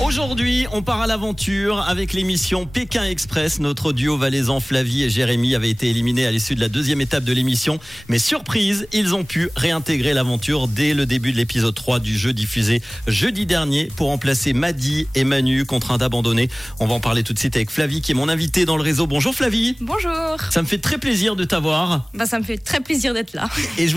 Aujourd'hui, on part à l'aventure avec l'émission Pékin Express. Notre duo valaisan Flavie et Jérémy avait été éliminés à l'issue de la deuxième étape de l'émission. Mais surprise, ils ont pu réintégrer l'aventure dès le début de l'épisode 3 du jeu diffusé jeudi dernier pour remplacer Maddy et Manu contraints d'abandonner. On va en parler tout de suite avec Flavie qui est mon invité dans le réseau. Bonjour Flavie. Bonjour. Ça me fait très plaisir de t'avoir. Bah, ça me fait très plaisir d'être là. Et je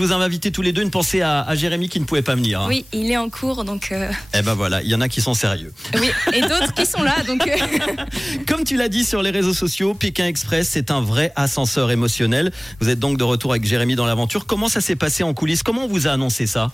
vous ai invité tous les deux une pensée à, à Jérémy qui ne pouvait pas venir. Oui, il est en cours, donc euh, Eh ben voilà, il y en a qui sont sérieux. Oui, et d'autres qui sont là, donc euh, Comme tu l'as dit sur les réseaux sociaux, Pékin Express, c'est un vrai ascenseur émotionnel. Vous êtes donc de retour avec Jérémy dans l'aventure. Comment ça s'est passé en coulisses? Comment on vous a annoncé ça?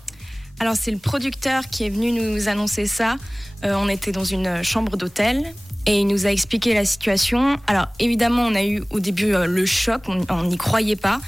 Alors c'est le producteur qui est venu nous annoncer ça. Euh, on était dans une chambre d'hôtel et il nous a expliqué la situation. Alors évidemment, on a eu au début euh, le choc, on on n'y croyait pas.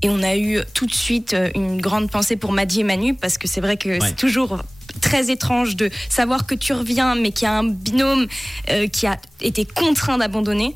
Et on a eu tout de suite euh, une grande pensée pour Maddy et Manu parce que c'est vrai que Ouais. c'est toujours très étrange de savoir que tu reviens mais qu'il y a un binôme euh, qui a été contraint d'abandonner.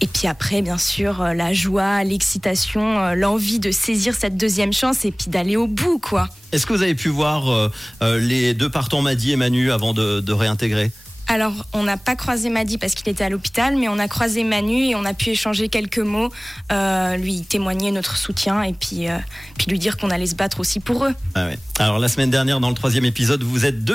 Et puis après, bien sûr, euh, la joie, l'excitation, euh, l'envie de saisir cette deuxième chance et puis d'aller au bout, quoi. Est-ce que vous avez pu voir les deux partants Maddy et Manu avant de réintégrer? Alors, on n'a pas croisé Maddy parce qu'il était à l'hôpital, mais on a croisé Manu et on a pu échanger quelques mots, euh, lui témoigner notre soutien et puis, euh, puis lui dire qu'on allait se battre aussi pour eux. Ah. Alors la semaine dernière, dans le troisième épisode, vous êtes de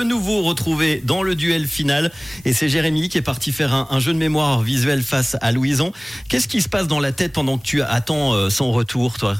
nouveau retrouvés dans le duel final. Et c'est Jérémy qui est parti faire un, un jeu de mémoire visuel face à Louison. Qu'est-ce qui se passe dans la tête pendant que tu attends euh, son retour, toi?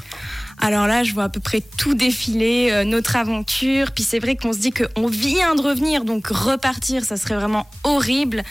Alors là, je vois à peu près tout défiler, euh, notre aventure. Puis c'est vrai qu'on se dit qu'on vient de revenir, donc repartir, ça serait vraiment horrible.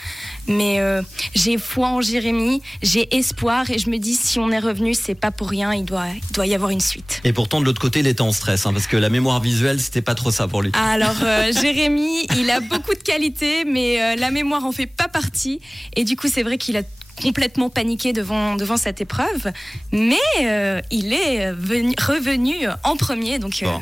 Mais euh, j'ai foi en Jérémy, j'ai espoir et je me dis si on est revenu, c'est pas pour rien, il doit, il doit y avoir une suite. Et pourtant, de l'autre côté, il était en stress, hein, parce que la mémoire visuelle, c'était pas trop ça pour lui. Alors euh, Jérémy, il a beaucoup de qualités, mais la mémoire en fait pas partie. Et du coup, c'est vrai qu'il a complètement paniqué devant, devant cette épreuve, mais euh, il est venu- revenu en premier. Donc, euh, Bon.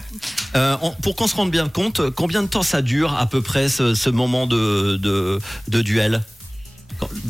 Euh, on- pour qu'on se rende bien compte, combien de temps ça dure à peu près ce, ce moment de, de, de duel?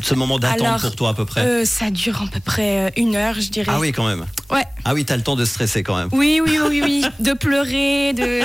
Ce moment d'attente pour toi à peu près? euh, ça dure à peu près une heure, je dirais. Ah oui, quand même. Ouais. Ah oui, t'as le temps de stresser quand même. Oui, oui, oui, oui, de pleurer, de,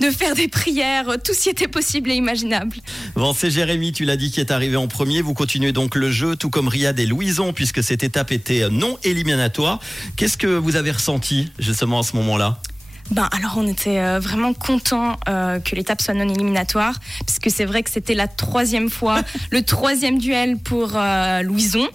de faire des prières, tout ce qui était possible et imaginable. Bon, c'est Jérémy, tu l'as dit, qui est arrivé en premier. Vous continuez donc le jeu, tout comme Riyad et Louison, puisque cette étape était non éliminatoire. Qu'est-ce que vous avez ressenti justement à ce moment-là? Ben, alors on était euh, vraiment content que l'étape soit non éliminatoire, parce que c'est vrai que c'était la troisième fois, le troisième duel pour euh, Louison,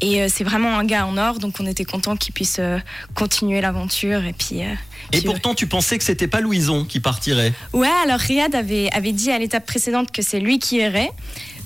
et euh, c'est vraiment un gars en or, donc on était content qu'il puisse euh, continuer l'aventure. Et puis, euh, Et puis, pourtant, tu pensais que c'était pas Louison qui partirait? Ouais, alors Riyad avait, avait dit à l'étape précédente que c'est lui qui irait.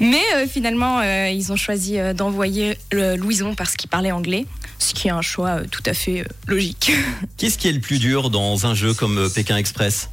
Mais euh, finalement, euh, ils ont choisi euh, d'envoyer le Louison parce qu'il parlait anglais, ce qui est un choix euh, tout à fait logique. Qu'est-ce qui est le plus dur dans un jeu comme Pékin Express?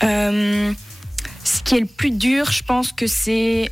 Ce qui est le plus dur, je pense que c'est.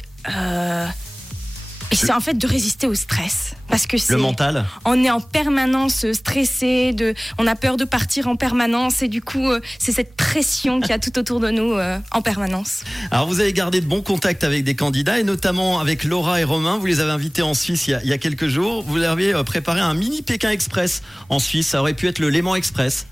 Euh, c'est en fait de résister au stress. Parce que c'est. Le mental On est en permanence stressé, de, on a peur de partir en permanence et du coup, euh, c'est cette pression qu'il y a tout autour de nous euh, en permanence. Alors, vous avez gardé de bons contacts avec des candidats et notamment avec Laura et Romain. Vous les avez invités en Suisse il y a, il y a quelques jours. Vous leur avez euh, préparé un mini Pékin Express en Suisse. Ça aurait pu être le Léman Express.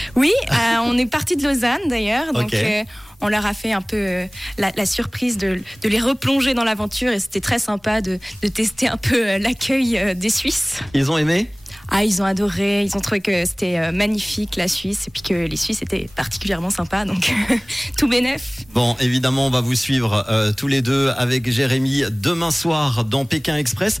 Oui, euh, on est parti de Lausanne d'ailleurs, donc euh, on leur a fait un peu euh, la, la surprise de, de les replonger dans l'aventure et c'était très sympa de, de tester un peu l'accueil des Suisses. Ils ont aimé? Ah, ils ont adoré, ils ont trouvé que c'était magnifique la Suisse et puis que les Suisses étaient particulièrement sympas, donc tout bénef. Bon, évidemment, on va vous suivre euh, tous les deux avec Jérémy demain soir dans Pékin Express.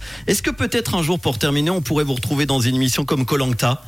Est-ce que peut-être un jour, pour terminer, on pourrait vous retrouver dans une émission comme Colangta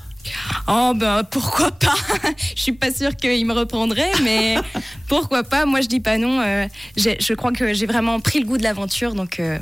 Oh ben pourquoi pas? Je suis pas sûre qu'ils me reprendraient, mais pourquoi pas? Moi je dis pas non. euh, je crois que j'ai vraiment pris le goût de l'aventure, donc euh,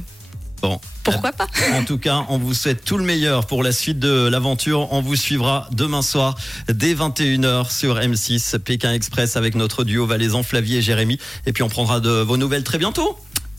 Bon, pourquoi pas? En tout cas, on vous souhaite tout le meilleur pour la suite de l'aventure. On vous suivra demain soir dès 21h sur M6 Pékin Express avec notre duo valaisan Flavie et Jérémy. Et puis on prendra de vos nouvelles très bientôt.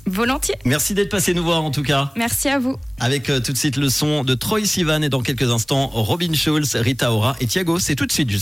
Volontiers. Merci d'être passé nous voir en tout cas. Merci à vous. Avec euh, tout de suite le son de Troy Sivan et dans quelques instants Robin Schulz, Rita Ora et Thiago. C'est tout de suite justement.